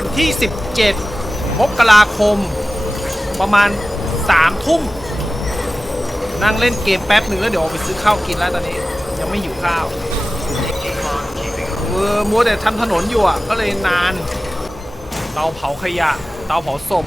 วันที่ 17 มกราคม ประมาณ 3 ทุ่ม นั่งเล่นเกมแป๊บหนึ่งแล้วเดี๋ยวออกไปซื้อข้าวกินแล้วตอนนี้ ยังไม่หิวข้าวเออมัวแต่ทำถนนอยู่อะ ก็เลยนาน เตาเผาขยะ เตาเผาศพ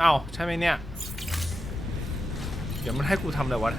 เอ้าใช่ไหมเนี่ย เดี๋ยวมันให้กูทำอะไรวะ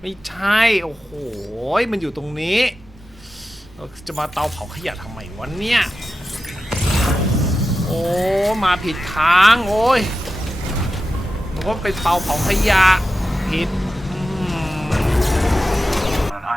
ไม่ใช่ โอ้โห มันอยู่ตรงนี้ จะมาเตาเผาขยะทำไมวะเนี่ย โอ้ มาผิดทาง โอ้ยมันก็เป็นเตาเผาขยะ ผิด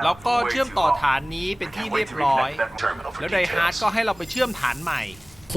แล้วก็เชื่อมต่อฐานนี้เป็นที่เรียบร้อย แล้วไดฮาร์ดก็ให้เราไปเชื่อมฐานใหม่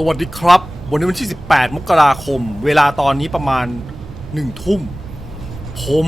สวัสดีครับ วันนี้วันที่ 18 มกราคม เวลาตอนนี้ประมาณ1ทุ่ม ผม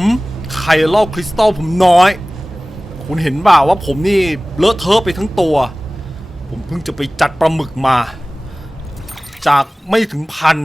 ไคลอลคริสตัลผมน้อย คุณเห็นเปล่าว่าผมนี่เลอะเทอะไปทั้งตัว ผมเพิ่งจะไปจัดปลาหมึกมา จากไม่ถึงพัน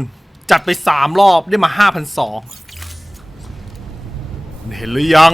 จัดไป 3 รอบได้มา 5,200คุณเห็นหรือยัง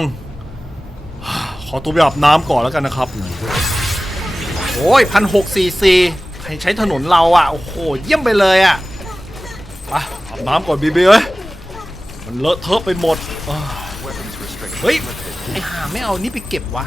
ขอตัวไปอาบน้ำก่อนแล้วกันนะครับ โอ้ยพันหกซีซี ใช้ถนนเราอะ โอ้โห เยี่ยมไปเลยอะไปอาบน้ำก่อนบีบีเอ้ยมันเลอะเทอะไปหมดเฮ้ย ไอห่าไม่เอานี่ไปเก็บวะ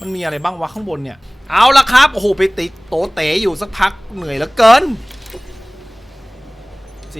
มันมีอะไรบ้างวะข้างบนเนี่ย เอาละครับ โอ้โห ไปติดโตเต๋อยู่สักพักเหนื่อยเหลือเกิน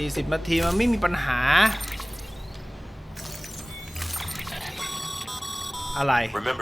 40นาทีมันไม่มีปัญหา อะไร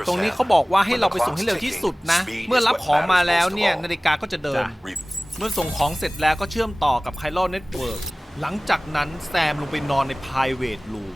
ตรงนี้เขาบอกว่าให้เราไปส่งให้เร็วที่สุดนะ เมื่อรับของมาแล้วเนี่ยนาฬิกาก็จะเดิน เมื่อส่งของเสร็จแล้วก็เชื่อมต่อกับ k y l o Network หลังจากนั้นแซมลงไปนอนใน private room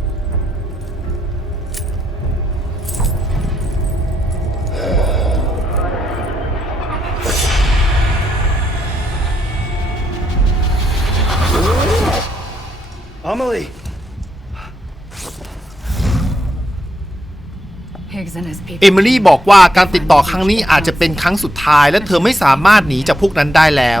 เอมิลี่บอกว่าการติดต่อครั้งนี้อาจจะเป็นครั้งสุดท้าย และเธอไม่สามารถหนีจากพวกนั้นได้แล้ว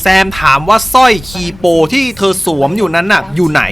แซมถามว่าสร้อยคีโปที่เธอสวมอยู่นั้นน่ะอยู่ไหน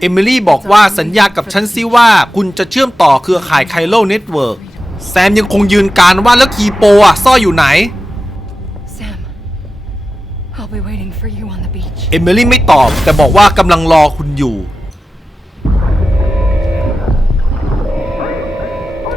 เอมิลี่บอกว่าสัญญากับฉันซิว่าคุณจะเชื่อมต่อเครือข่ายไคลโลเน็ตเวิร์กแซมยังคงยืนการว่าแล้วคีโปอะสร้อยอยู่ไหน เอมิลี่ไม่ตอบแต่บอกว่ากำลังรอคุณอยู่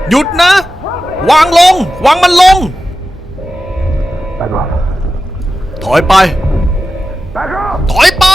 หยุดนะ วางลง วางมันลง ถอยไป ถอยไป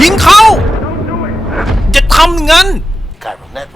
ยิงเขาจะทำย่างนั้น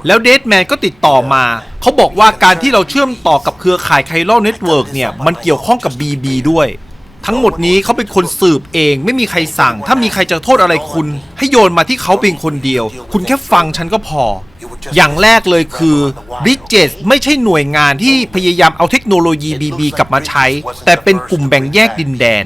แล้วเดดแมนก็ติดต่อมา เขาบอกว่าการที่เราเชื่อมต่อกับเครือข่ายไคลอเน็ตเวิร์กเนี่ย มันเกี่ยวข้องกับ BB ด้วย ทั้งหมดนี้เขาเป็นคนสืบเอง ไม่มีใครสั่ง ถ้ามีใครจะโทษอะไรคุณ ให้โยนมาที่เขาเพียงคนเดียว คุณแค่ฟังฉันก็พอ อย่างแรกเลยคือริเจสไม่ใช่หน่วยงานที่พยายามเอาเทคโนโลยี BB กลับมาใช้ แต่เป็นกลุ่มแบ่งแยกดินแดน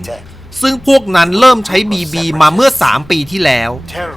ซึ่งพวกนั้นเริ่มใช้ BB มาเมื่อ 3 ปีที่แล้ว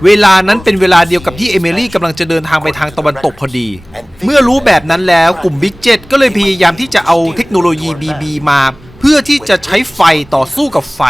เวลานั้นเป็นเวลาเดียวกับที่เอมิลี่กำลังจะเดินทางไปทางตะวันตกพอดี เมื่อรู้แบบนั้นแล้วกลุ่ม Big 7ก็เลยพยายามที่จะเอาเทคโนโลยี BB มา เพื่อที่จะใช้ไฟต่อสู้กับไฟ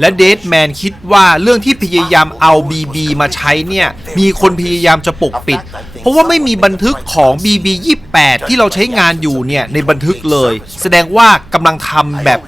และเดดแมนคิดว่าเรื่องที่พยายามเอา BB มาใช้เนี่ยมีคนพยายามจะปกปิด เพราะว่าไม่มีบันทึกของ BB 28 ที่เราใช้งานอยู่เนี่ยในบันทึกเลย แสดงว่ากำลังทำแบบ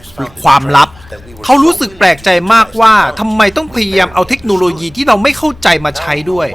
ความลับ เขารู้สึกแปลกใจมากว่าทำไมต้องพยายามเอาเทคโนโลยีที่เราไม่เข้าใจมาใช้ด้วย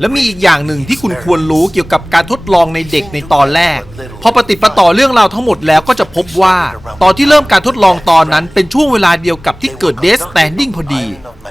และมีอีกอย่างหนึ่งที่คุณควรรู้เกี่ยวกับการทดลองในเด็กในตอนแรก พอปฏิปต่อเรื่องราวทั้งหมดแล้วก็จะพบว่า ตอนที่เริ่มการทดลองตอนนั้นเป็นช่วงเวลาเดียวกับที่เกิดเดสแตนดิ้งพอดี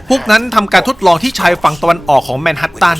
พวกนั้นทำการทดลองที่ชายฝั่งตะวันออกของแมนฮัตตัน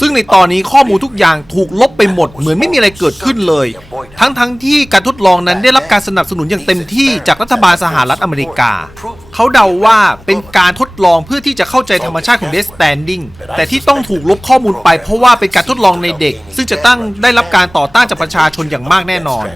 ซึ่งในตอนนี้ข้อมูลทุกอย่างถูกลบไปหมดเหมือนไม่มีอะไรเกิดขึ้นเลย ทั้งทั้งๆที่การทดลองนั้นได้รับการสนับสนุนอย่างเต็มที่จากรัฐบาลสหรัฐอเมริกา เขาเดาว่าเป็นการทดลองเพื่อที่จะเข้าใจธรรมชาติของเดสแตนดิ้งแต่ที่ต้องถูกลบข้อมูลไป เพราะว่าเป็นการทดลองในเด็ก ซึ่งจะตั้งได้รับการต่อต้านจากประชาชนอย่างมากแน่นอน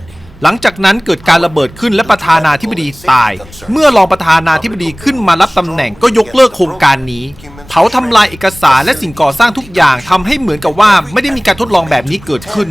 หลังจากนั้นเกิดการระเบิดขึ้นและประธานาธิบดีตาย เมื่อรองประธานาธิบดีขึ้นมารับตำแหน่งก็ยกเลิกโครงการนี้ เผาทำลายเอกสารและสิ่งก่อสร้างทุกอย่างทำให้เหมือนกับว่าไม่ได้มีการทดลองแบบนี้เกิดขึ้น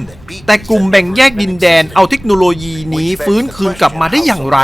แต่กลุ่มแบ่งแยกดินแดนเอาเทคโนโลยีนี้ฟื้นคืนกลับมาได้อย่างไร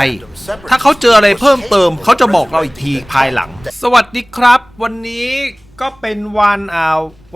ถ้าเขาเจออะไรเพิ่มเติมเขาจะบอกเราอีกทีภายหลัง สวัสดีครับ วันนี้ ก็เป็นวันอ่า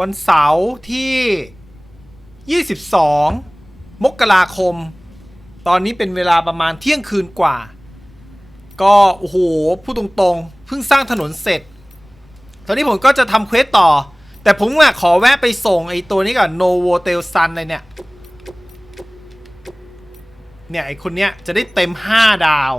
วันเสาร์ที่ 22 มกราคม ตอนนี้เป็นเวลาประมาณเที่ยงคืนกว่า ก็โอ้โหพูดตรงๆ เพิ่งสร้างถนนเสร็จ ตอนนี้ผมก็จะทำเควสต่อ แต่ผมอะขอแวะไปส่งไอ้ตัวนี้ก่อนโนโวเตลซันเลยเนี่ย เนี่ยไอ้คนเนี้ยจะได้เต็ม 5 ดาว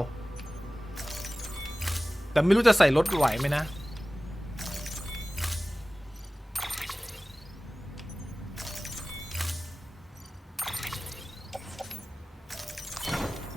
แต่ไม่รู้จะใส่รถไหวไหมนะ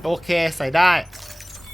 โอเคใส่ได้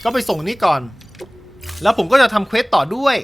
ก็ไปส่งนี่ก่อน แล้วผมก็จะทำเควสต่อด้วย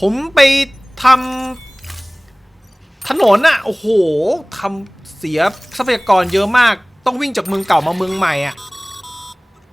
ผมไปทำถนนอะโอ้โหทำเสียทรัพยากรเยอะมาก ต้องวิ่งจากเมืองเก่ามาเมืองใหม่อะ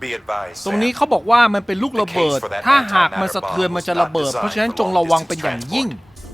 Be advised, ตรงนี้ Sam. เขาบอกว่ามันเป็นลูกระเบิด ถ้าหากมันสะเทือนมันจะระเบิด เพราะฉะนั้นจงระวังเป็นอย่างยิ่ง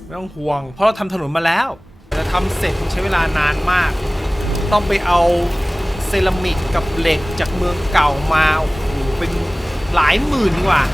ไม่ต้องห่วง เพราะเราทำถนนมาแล้ว แต่ทำเสร็จมันใช้เวลานานมาก ต้องไปเอา เซรามิกกับเหล็กจากเมืองเก่ามาโอ้โหเป็นหลายหมื่นดีกว่า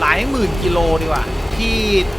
หลายหมื่นกิโลดีกว่า ที่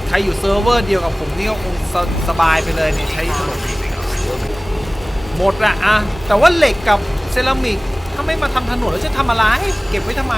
ใครอยู่เซิร์ฟเวอร์เดียวกับผมนี่ก็คงสสบายไปเลยเนี่ยใช้ถนนหมดอะอะแต่ว่าเหล็กกับเซรามิกถ้าไม่มาทำถนนแล้วจะทำอะไร เก็บไว้ทำไม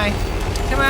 ใช่ไหม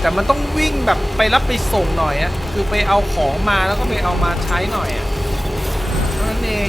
แต่มันต้องวิ่งแบบไปรับไปส่งหน่อยอะคือไปเอาของมาแล้วก็ไปเอามาใช้หน่อยอะเท่านั้นเอง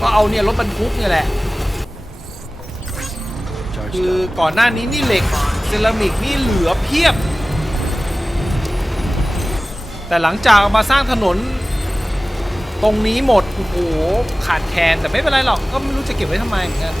ก็เอาเนี่ยรถบรรทุกเนี่ยแหละ คือก่อนหน้านี้นี่เหล็กเซรามิกนี่เหลือเพียบ แต่หลังจากเอามาสร้างถนน ตรงนี้หมด โอ้โห ขาดแคลนแต่ไม่เป็นไรหรอก ก็ไม่รู้จะเก็บไว้ทำไมเหมือนกัน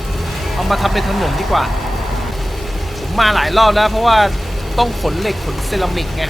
เอามาทำเป็นถนนดีกว่า ผมมาหลายรอบแล้ว เพราะว่าต้องขนเหล็กขนเซรามิกไง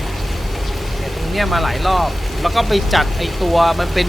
เนี่ยตรงเนี้ยมาหลายรอบ แล้วก็ไปจัดไอตัวมันเป็น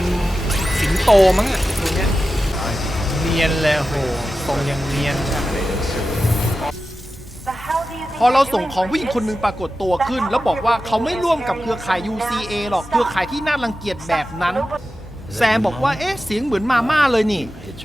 สิงโตมั้งอะตรงเนียเนียนเลยโอ้โหตรงยังเนียนพอเราส่งของผู้หญิงคนหนึ่งปรากฏตัวขึ้น แล้วบอกว่าเขาไม่ร่วมกับเครือข่าย UCA หรอกเครือข่ายที่น่ารังเกียจแบบนั้น แซมบอกว่าเอ๊ะเสียงเหมือนมาม่าเลยนี่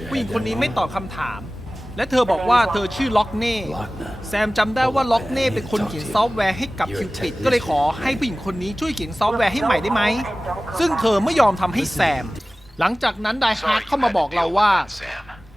ผู้หญิงคนนี้ไม่ตอบคำถาม และเธอบอกว่าเธอชื่อล็อกเน่แซมจำได้ว่าล็อกเน่เป็นคนเขียนซอฟต์แวร์ให้กับคิวปิดก็เลยขอให้ผู้หญิงคนนี้ช่วยเขียนซอฟต์แวร์ให้ใหม่ได้ไหม ซึ่งเธอไม่ยอมทำให้แซม หลังจากนั้นไดฮาร์ดเข้ามาบอกเราว่า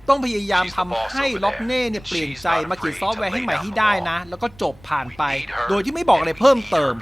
ต้องพยายามทำให้ล็อกเน่เนี่ยเปลี่ยนใจมาเขียนซอฟต์แวร์ให้ใหม่ให้ได้นะ แล้วก็จบผ่านไป โดยที่ไม่บอกอะไรเพิ่มเติม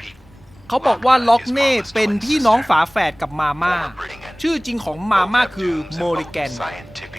เขาบอกว่าล็อกเน่เป็นพี่น้องฝาแฝดกับมาม่า ชื่อจริงของมาม่าคือโมริแกน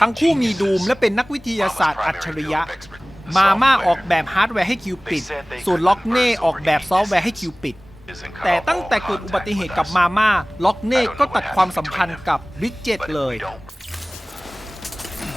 ทั้งคู่มีดูมและเป็นนักวิทยาศาสตร์อัจฉริยะ มาม่าออกแบบฮาร์ดแวร์ให้คิวปิด ส่วนล็อกเน่ออกแบบซอฟต์แวร์ให้คิวปิดแต่ตั้งแต่เกิดอุบัติเหตุกับมาม่า ล็อกเน่ก็ตัดความสัมพันธ์กับบิจเจตเลย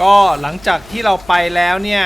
ก็หลังจากที่เราไปแล้วเนี่ย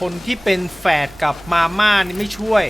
คนที่เป็นแฝดกับมาม่านี่ไม่ช่วย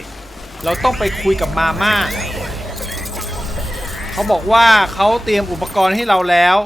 เราต้องไปคุยกับมาม่าเขาบอกว่าเขาเตรียมอุปกรณ์ให้เราแล้ว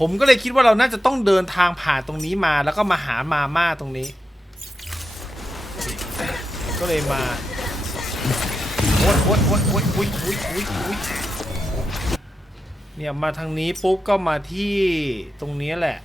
ผมก็เลยคิดว่าเราน่าจะต้องเดินทางผ่านตรงนี้มา แล้วก็มาหามาม่าตรงนี้ ก็เลยมาโอ๊ยโอ๊ยโอ๊ยโอ๊ยโอ๊ยโอ๊ย เนี่ยมาทางนี้ปุ๊บก็มาที่ตรงนี้แหละ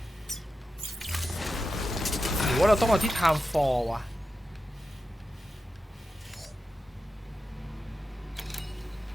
หรือว่าเราต้องมาที่ time for วะ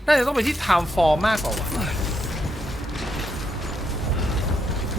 น่าจะต้องไปที่ time for มากกว่าวะ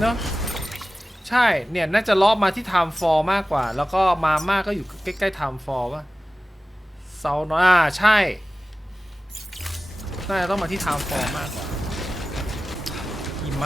เนอะใช่ เนี่ย น่าจะลอบมาที่ time for มากกว่า แล้วก็มาม่าก็อยู่ใกล้ๆ time for ป่ะเซาเนอะอ่าใช่ น่าจะต้องมาที่ time for มากกว่า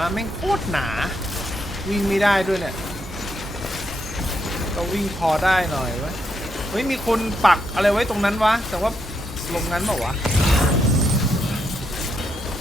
ะแม่งโคตรหนา วิ่งไม่ได้ด้วยเนี่ยก็วิ่งพอได้หน่อยวะเฮ้ยมีคนปักอะไรไว้ตรงนั้นวะ แต่ว่าลงนั้นเปล่าวะ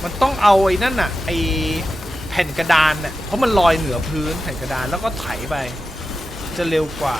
มันต้องเอาไอ้นั่นน่ะไอ้แผ่นกระดานน่ะเพราะมันลอยเหนือพื้นแผ่นกระดานแล้วก็ไถไป จะเร็วกว่า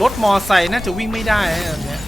รถมอไซค์น่าจะวิ่งไม่ได้นะแบบเนี้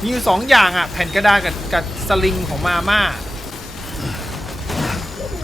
มีอยู่สองอย่างอะ แผ่นกระดาษกับกับสลิงของมาม่า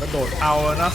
กระโดดเอาเนาะ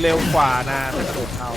เร็วกว่านะถ้ากระโดดเอา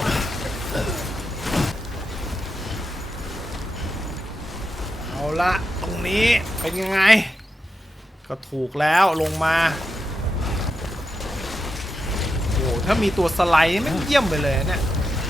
เอาละตรงนี้เป็นยังไง ก็ถูกแล้วลงมาโอ้โหถ้ามีตัวสไลด์นี่แม่เยี่ยมไปเลยเนี่ย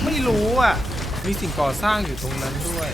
ไม่รู้อะ มีสิ่งก่อสร้างอยู่ตรงนั้นด้วย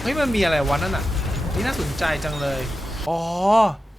เฮ้ย มันมีอะไรวะนั่นอะ นี่น่าสนใจจังเลย อ๋อ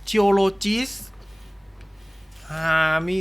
geologist อ่า มี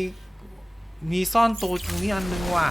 มีซ่อนตัวตรงนี้อันนึงว่ะ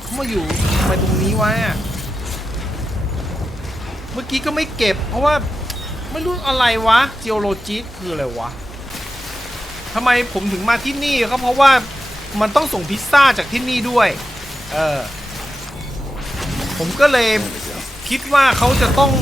เขามาอยู่ทำไมตรงนี้วะเมื่อกี้ก็ไม่เก็บ เพราะว่าไม่รู้อะไรวะ geologist คืออะไรวะทำไมผมถึงมาที่นี่ก็เพราะว่า มันต้องส่งพิซซ่าจากที่นี่ด้วย เออ ผมก็เลยคิดว่าเขาจะต้อง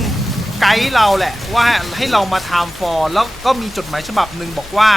ไกด์เราแหละ ว่าให้เรามาทำฟอร์แล้วก็มีจดหมายฉบับหนึ่งบอกว่า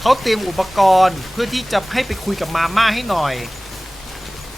เขาเตรียมอุปกรณ์เพื่อที่จะให้ไปคุยกับมาม่าให้หน่อย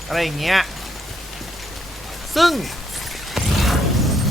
อะไรอย่างเงี้ย ซึ่ง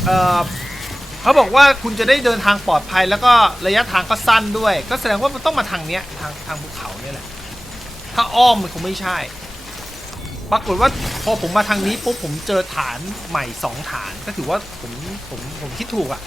เออเขาบอกว่าคุณจะได้เดินทางปลอดภัยแล้วก็ระยะทางก็สั้นด้วย ก็แสดงว่ามันต้องมาทางเนี้ยทางทางภูเขาเนี่ยแหละ ถ้าอ้อมมันคงไม่ใช่ ปรากฏว่าพอผมมาทางนี้ปุ๊บผมเจอฐานใหม่สองฐานก็ถือว่าผมผมผมคิดถูกอะ่ะ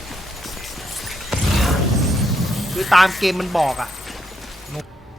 คือตามเกมมันบอกอะ่ะ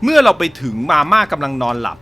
เมื่อเราไปถึงมาม่ากำลังนอนหลับ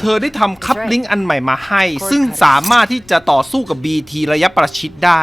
เธอได้ทำคัพลิงก์อันใหม่มาให้ ซึ่งสามารถที่จะต่อสู้กับ BT ระยะประชิดได้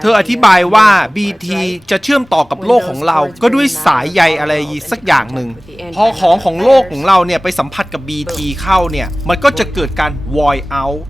เธออธิบายว่า BT จะเชื่อมต่อกับโลกของเรา ก็ด้วยสายใยอะไรสักอย่างหนึ่ง พอของของโลกของเราเนี่ยไปสัมผัสกับ BT เข้าเนี่ย มันก็จะเกิดการ void out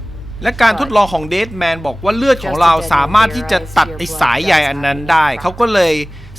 และการทดลองของเด d แมนบอกว่าเลือดของเราสามารถที่จะตัดไอสายใยอันนั้นได้ เขาก็เลย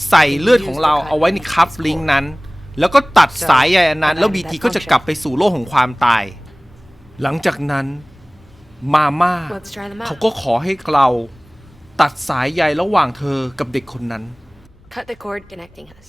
ใส่เลือดของเราเอาไว้ในคัพลิงก์นั้น แล้วก็ตัดสายใยอันนั้น แล้ว BT ก็จะกลับไปสู่โลกของความตาย หลังจากนั้นมาม่า Let's try them เขา out. ก็ขอให้เราตัดสายใยระหว่างเธอกับเด็กคนนั้น Cut the cord connecting us.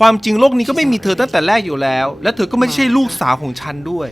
ความจริงโลกนี้ก็ไม่มีเธอตั้งแต่แรกอยู่แล้ว และเธอก็ไม่ใช่ลูกสาวของฉันด้วย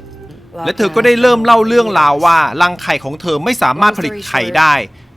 และเธอก็ได้เริ่มเล่าเรื่องราวว่ารังไข่ของเธอไม่สามารถผลิตไข่ได้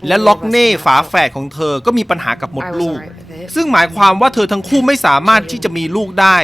และล็อกเน่ฝาแฝดของเธอก็มีปัญหากับมดลูก ซึ่งหมายความว่าเธอทั้งคู่ไม่สามารถที่จะมีลูกได้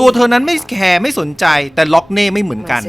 ตัวเธอนั้นไม่แคร์ไม่สนใจ แต่ล็อกเน่ไม่เหมือนกัน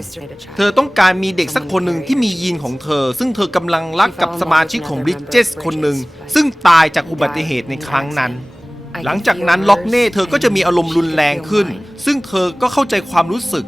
เธอต้องการมีเด็กสักคนหนึ่งที่มียีนของเธอ ซึ่งเธอกำลังรักกับสมาชิกของบริดเจสคนหนึ่งซึ่งตายจากอุบัติเหตุในครั้งนั้นหลังจากนั้นล็อกเน่เธอก็จะมีอารมณ์รุนแรงขึ้น ซึ่งเธอก็เข้าใจความรู้สึก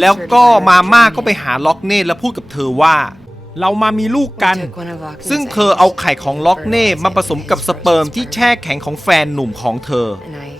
แล้วก็มาม่าก็ไปหาล็อกเน่และพูดกับเธอว่า เรามามีลูกกัน ซึ่งเธอเอาไข่ของล็อกเน่มาผสมกับสเปิร์มที่แช่แข็งของแฟนหนุ่มของเธอ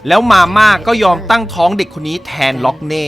แล้วมาม่าก็ยอมตั้งท้องเด็กคนนี้แทนล็อกเน่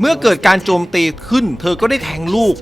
เมื่อเกิดการโจมตีขึ้น เธอก็ได้แทงลูก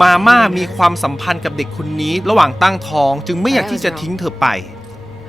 มาม่ามีความสัมพันธ์กับเด็กคนนี้ระหว่างตั้งท้องจึงไม่อยากที่จะทิ้งเธอไป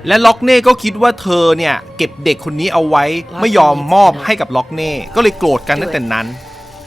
และล็อกเน่ก็คิดว่าเธอเนี่ยเก็บเด็กคนนี้เอาไว้ไม่ยอมมอบให้กับล็อกเน่ก็เลยโกรธกันตั้งแต่นั้น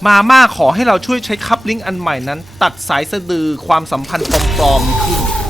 มาม่าขอให้เราช่วยใช้คัพลิงก์อันใหม่นั้น ตัดสายสะดือความสัมพันธ์ปลอมๆขึ้น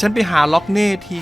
ฉันไปหาล็อกเน่ที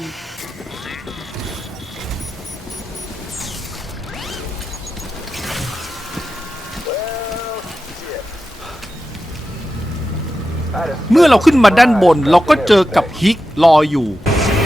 เมื่อเราขึ้นมาด้านบนเราก็เจอกับฮิกรออยู่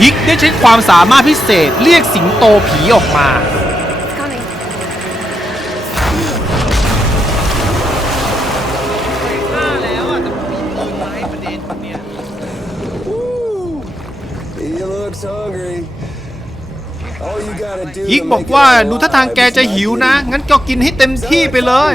ฮิกได้ใช้ความสามารถพิเศษเรียกสิงโตผีออกมา ยิกบอกว่าดูท่าทางแกจะหิวนะ งั้นก็กินให้เต็มที่ไปเลย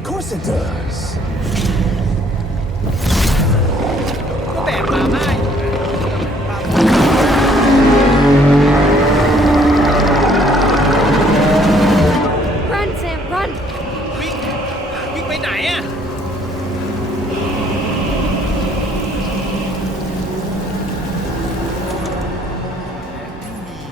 Of course it does.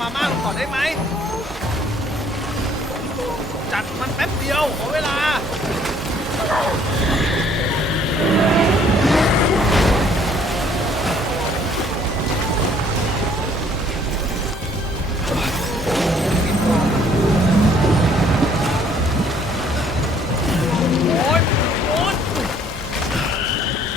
มาม่าลงก่อนได้ไหม จัดมันแป๊บเดียวขอเวลา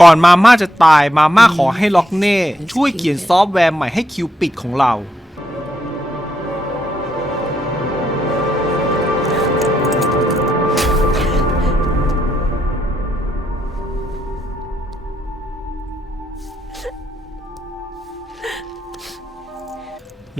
ก่อนมาม่าจะตายมาม่าขอให้ล็อกเน่ ช่วยเขียนซอฟต์แวร์ใหม่ให้คิวปิดของเรา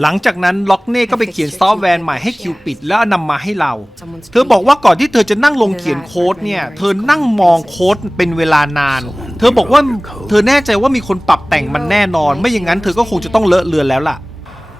หลังจากนั้นล็อกเน่ก็ไปเขียนซอฟต์แวร์ใหม่ให้คิวปิดแล้วนำมาให้เรา เธอบอกว่าก่อนที่เธอจะนั่งลงเขียนโค้ดเนี่ยเธอนั่งมองโค้ดเป็นเวลานาน เธอบอกว่าเธอแน่ใจว่ามีคนปรับแต่งมันแน่นอน ไม่อย่างนั้นเธอก็คงจะต้องเลอะเลือนแล้วล่ะ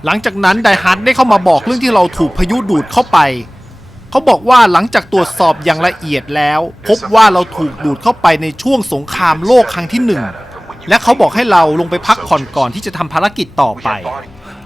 หลังจากนั้นไดฮาร์ดได้เข้ามาบอกเรื่องที่เราถูกพายุดูดเข้าไปเขาบอกว่าหลังจากตรวจสอบอย่างละเอียดแล้ว พบว่าเราถูกดูดเข้าไปในช่วงสงครามโลกครั้งที่หนึ่งและเขาบอกให้เราลงไปพักผ่อนก่อนที่จะทำภารกิจต่อไป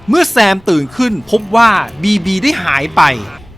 เมื่อแซมตื่นขึ้นพบว่าบีบีได้หายไป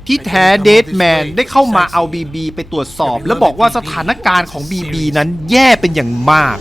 ที่แท้เดดแมนได้เข้ามาเอาบีบีไปตรวจสอบ และบอกว่าสถานการณ์ของบีบีนั้นแย่เป็นอย่างมาก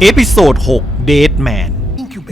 เอพิโซด6 Dead Man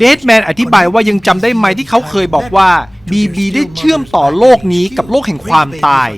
เดดแมนอธิบายว่ายังจำได้ไหมที่เขาเคยบอกว่าบีบีได้เชื่อมต่อโลกนี้กับโลกแห่งความตาย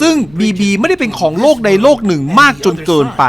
ซึ่งบีบีไม่ได้เป็นของโลกใดโลกหนึ่งมากจนเกินไป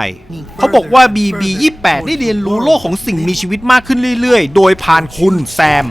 เขาบอกว่าบีบี28 ได้เรียนรู้โลกของสิ่งมีชีวิตมากขึ้นเรื่อยๆ โดยผ่านคุณแซม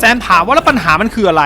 แซมถามว่าแล้วปัญหามันคืออะไร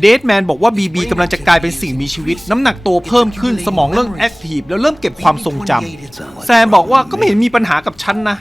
เดดแมนบอกว่าบีบีกำลังจะกลายเป็นสิ่งมีชีวิต น้ำหนักตัวเพิ่มขึ้นสมองเริ่มแอคทีฟแล้วเริ่มเก็บความทรงจำแซมบอกว่าก็ไม่เห็นมีปัญหากับฉันนะ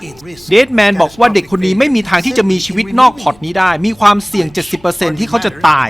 เดดแมนบอกว่าเด็กคนนี้ไม่มีทางที่จะมีชีวิตนอกพอร์ตนี้ได้ มีความเสี่ยง 70%ที่เขาจะตาย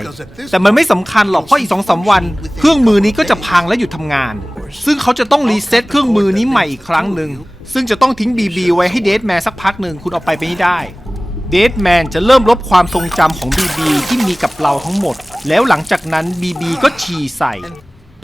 แต่มันไม่สำคัญหรอกเพราะอีกสองสาวัน เครื่องมือนี้ก็จะพังและหยุดทำงาน ซึ่งเขาจะต้องรีเซ็ตเครื่องมือนี้ใหม่อีกครั้งหนึ่งซึ่งจะต้องทิ้งบีบีไว้ให้เดดแมนสักพักหนึ่งคุณเอาไปไม่ได้ เดดแมนจะเริ่มลบความทรงจำของบีบีที่มีกับเราทั้งหมด แล้วหลังจากนั้นบีบีก็ฉี่ใส่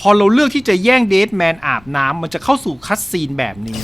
พอเราเลือกที่จะแย่งเดดแมนอาบน้ำมันจะเข้าสู่คัสซีนแบบนี้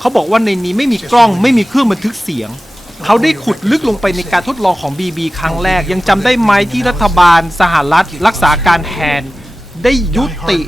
เขาบอกว่าในนี้ไม่มีกล้องไม่มีเครื่องบันทึกเสียง เขาได้ขุดลึกลงไปในการทดลองของ BB ครั้งแรก ยังจำได้ไหมที่รัฐบาลสหรัฐรักษาการแทน ได้ยุติ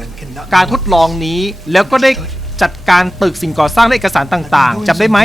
การทดลองนี้ แล้วก็ได้จัดการตึกสิ่งก่อสร้างและเอกสารต่างๆจำได้ไหม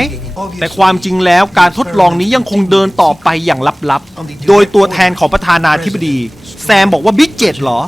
แต่ความจริงแล้วการทดลองนี้ยังคงเดินต่อไปอย่างลับๆ โดยตัวแทนของประธานาธิบดี แซมบอกว่าบิ๊กเจ็ดเหรอ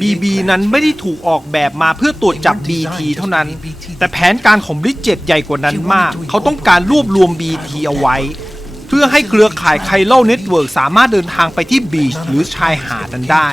BB นั้นไม่ได้ถูกออกแบบมาเพื่อตรวจจับ BT เท่านั้น แต่แผนการของบริดเจ็ตใหญ่กว่านั้นมาก เขาต้องการรวบรวม BT เอาไว้ เพื่อให้เครือข่ายไคลเน็ตเวิร์กสามารถเดินทางไปที่บีชหรือชายหาดนั้นได้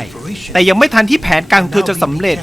แต่ยังไม่ทันที่แผนการของเธอจะสำเร็จ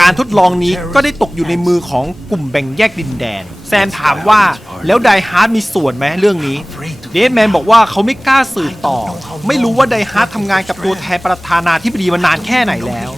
การทดลองนี้ก็ได้ตกอยู่ในมือของกลุ่มแบ่งแยกดินแดน แซมถามว่าแล้วไดฮาร์ดมีส่วนไหมเรื่องนี้ เดฟแมนบอกว่าเขาไม่กล้าสืบต่อ ไม่รู้ว่าไดฮาร์ดทำงานกับตัวแทนประธานาธิบดีมานานแค่ไหนแล้ว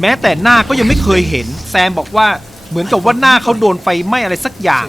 แม้แต่หน้าก็ยังไม่เคยเห็น แซมบอกว่า เหมือนกับว่าหน้าเขาโดนไฟไหม้อะไรสักอย่าง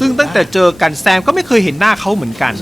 ซึ่งตั้งแต่เจอกันแซมก็ไม่เคยเห็นหน้าเขาเหมือนกัน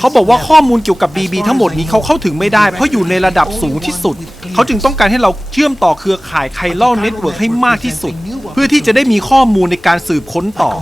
เขาบอกว่าข้อมูลเกี่ยวกับ BB ทั้งหมดนี้เขาเข้าถึงไม่ได้ เพราะอยู่ในระดับสูงที่สุด เขาจึงต้องการให้เราเชื่อมต่อเครือข่ายไคลอเน็ตเวิร์กให้มากที่สุด เพื่อที่จะได้มีข้อมูลในการสืบค้นต่อ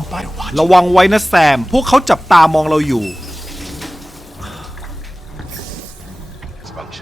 ระวังไว้นะแซม พวกเขาจับตามองเราอยู่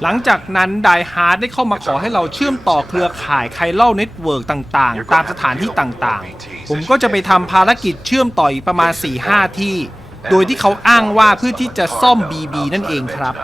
หลังจากนั้นไดฮาร์ดได้เข้ามาขอให้เราเชื่อมต่อเครือข่ายไคลเน็ตเวิร์กต่างๆ ตามสถานที่ต่างๆ ผมก็จะไปทำภารกิจเชื่อมต่ออีกประมาณ 4-5 ที่ โดยที่เขาอ้างว่าเพื่อที่จะซ่อม BB นั่นเองครับ